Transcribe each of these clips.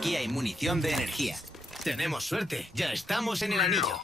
Aquí hay munición de energía. Tenemos suerte, ya estamos en el anillo.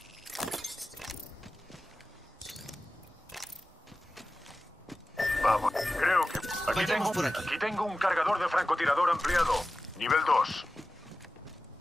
Vamos, creo que... Aquí Vayamos tengo, por aquí. aquí tengo un cargador de francotirador ampliado. Nivel 2.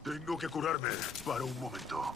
Tengo que curarme. Para un momento.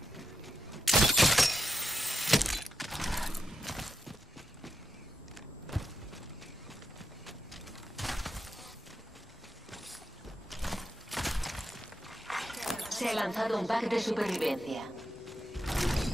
Se ha lanzado un pack de supervivencia.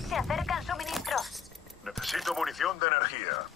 Se acercan suministros. Necesito munición de energía.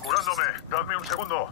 Curándome. Dadme un segundo.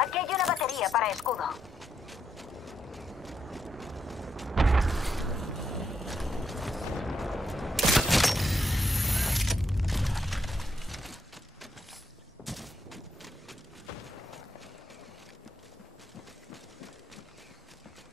Aquí hay una batería para escudo.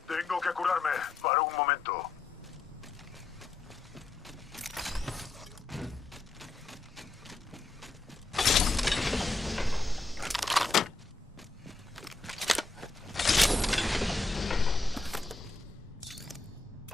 Tengo que curarme. Para un momento.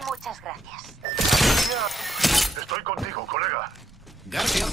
Muchas gracias. Ya. Estoy contigo, colega. Garfio,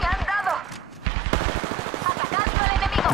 ¡Me han dado! ¡Atacando al enemigo!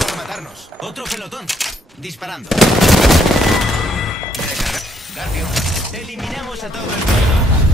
por matarnos. Otro pelotón. Disparando. Recarga. Garfio, eliminamos a todo el mundo.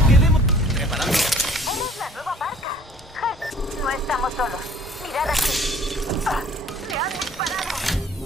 Quedemos... Reparando. ¡Somos la nueva marca! Ja, No estamos solos. Mirad aquí. ¡Ah! ¡Me han disparado!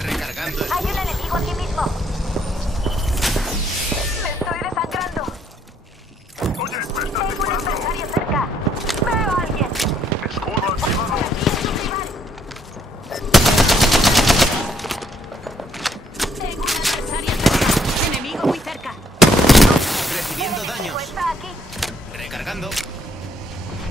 Recargando. ¡Hay un enemigo aquí mismo! ¡Me estoy desangrando! Oye, me estás ¡Tengo un disparando. adversario cerca! ¡Veo a alguien! Escudo activado. ¡Aquí es un rival! ¡Tengo un adversario cerca! ¡Enemigo muy cerca! Recibiendo ¡El enemigo daños. está aquí! Recargando. Está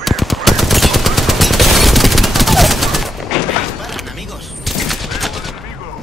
bien, por ahí. Me disparan, amigos. Veo al enemigo.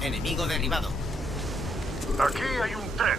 Enemigo derribado. Aquí hay un tren.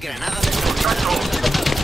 Granada de... Contacto.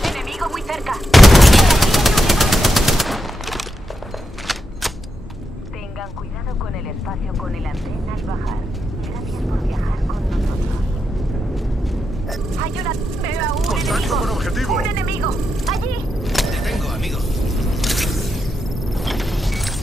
¡Enemigo muy cerca! Tengan cuidado con el espacio con el andén al bajar. Gracias por viajar con nosotros. ¡Hay una... ¡Veo a un Contacto enemigo! con objetivo. ¡Un enemigo! ¡Allí! Detengo, amigo.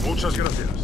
Muchas gracias.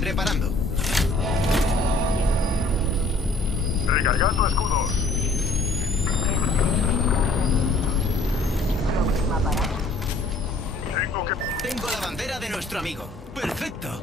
Reparando. Recargando escudos. Tengo que... Tengo la bandera de nuestro amigo. ¡Perfecto!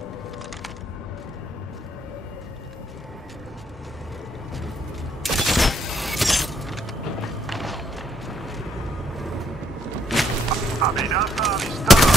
Amenaza avistada.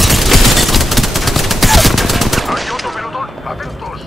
Hay otro pelotón. Atentos.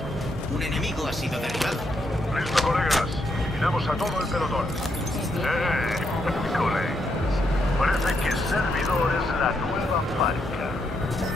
Un enemigo ha sido derribado. Listo, colegas. Eliminamos a todo el pelotón. ¡Eh! Colegas. Parece que Servidor es la nueva marca.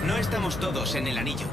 No estamos todos en el anillo.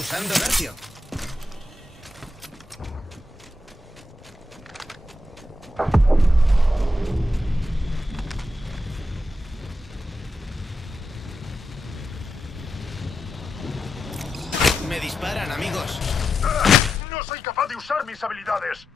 Usando Garfio. Me disparan, amigos. ¡Ah! No soy capaz de usar mis habilidades.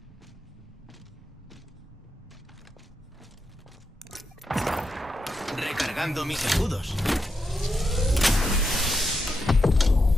Recargando mis escudos.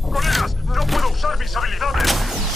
¡Colegas! ¡No puedo usar mis habilidades!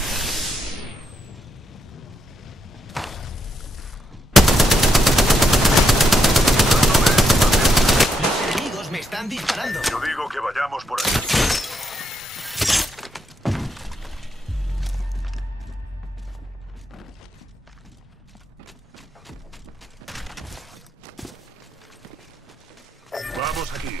Vamos aquí.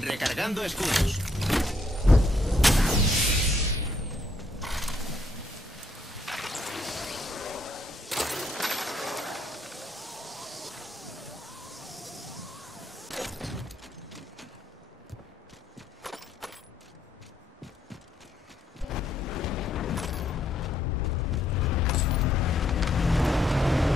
Recargando escudos.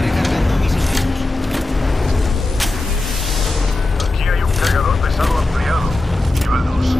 Recargando mis escudos. Aquí hay un cargador pesado ampliado. Nivel 2.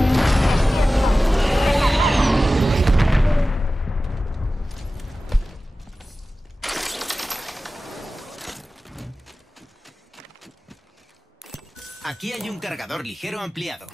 Aquí hay un cargador ligero ampliado.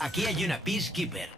Aquí hay una Peacekeeper.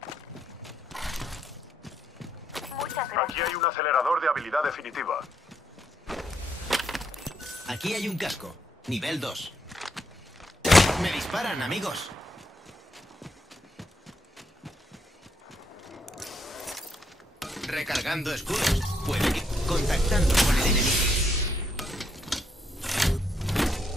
Aquí hay un acelerador de habilidad definitiva. Aquí hay un casco. Nivel 2. Me disparan, amigos. Recargando escudos. Puede que... Contactando con el enemigo.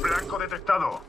Blanco detectado.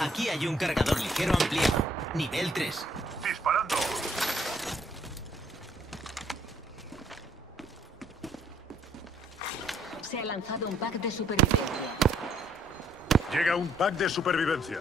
Aquí hay un cargador ligero ampliado. Nivel 3. Disparando. Se ha lanzado un pack de supervivencia. Llega un pack de supervivencia.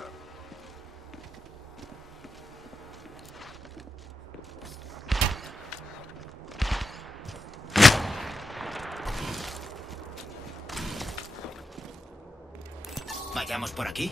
Vayamos por aquí.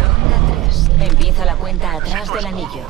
Ronda 3. Empieza la cuenta atrás del anillo.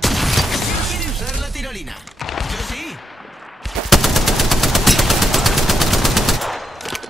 ¿Quién quiere usar la tirolina? Yo sí.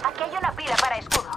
Aquí hay una pila para escudo.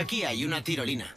Aquí hay una tirolina.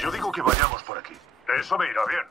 Yo digo que vayamos por aquí. Eso me irá bien.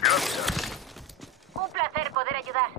Gracias. Un placer poder ayudar.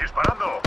¡Disparando!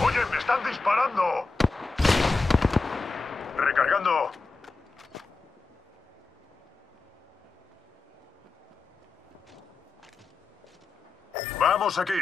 ¡Oye, me están disparando! Recargando. Aquí.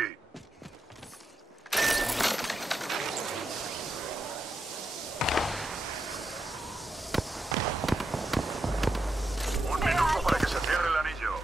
Un minuto para que se cierre el anillo.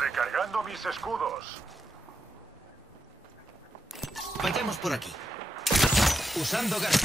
Recargando mis escudos. Vayamos por aquí. Usando gas.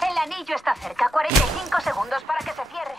El anillo está cerca. 45 segundos para que se cierre.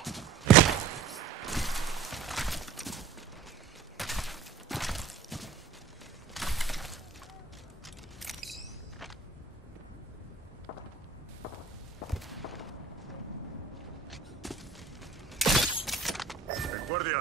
En guardia.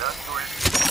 Dando es-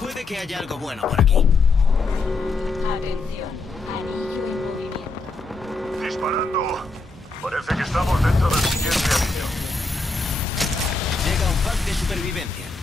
Puede que haya algo bueno por aquí. Atención, anillo en movimiento. Disparando. Parece que estamos dentro del siguiente anillo. Llega un pack de supervivencia.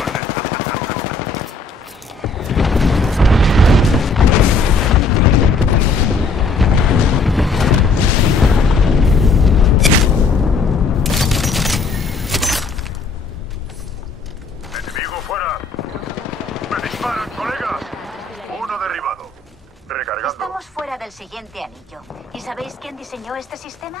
Diseñó este sistema?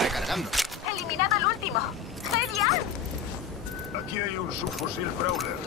Recargando. Eliminado el último. ¡Genial! Aquí hay un subfusil Prowler.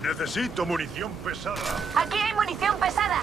Necesito munición pesada. Aquí hay munición pesada.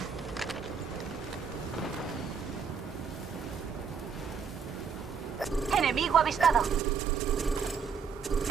Enemigo avistado.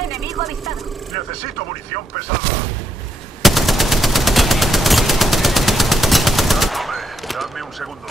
Enemigo avistado. Necesito munición pesada. Dame, dame un segundo.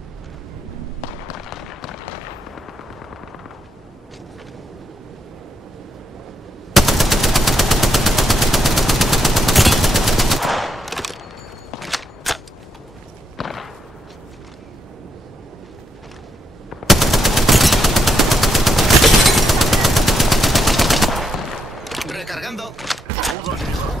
Recargando. Escudo activado.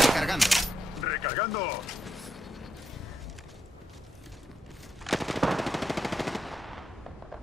Recargando. Recargando.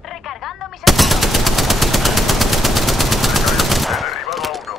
Recargando mis escudos. He derribado a uno.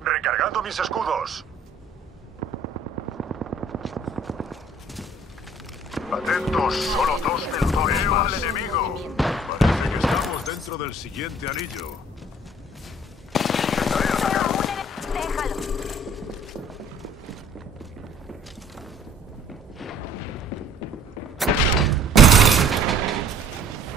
Recargando mis escudos. Atentos, solo dos pelotones al enemigo. Parece que estamos dentro del siguiente anillo. Intentaré atacar. Un ene- Déjalo.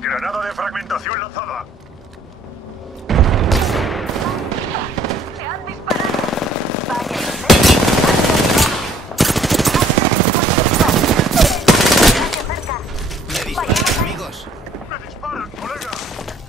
Granada de fragmentación lanzada. ¡Me han disparado! Vaya, cerca. Me disparan, amigos. ¡Me disparan, colega!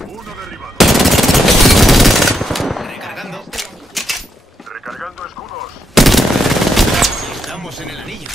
Uno derribado. Recargando. Escudos. Estamos en el anillo.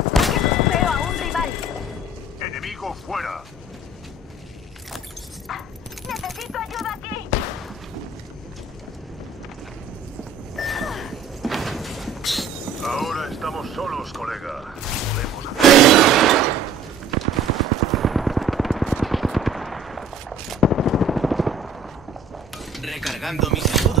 Recargando mis escudos.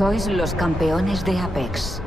Sois los campeones de Apex.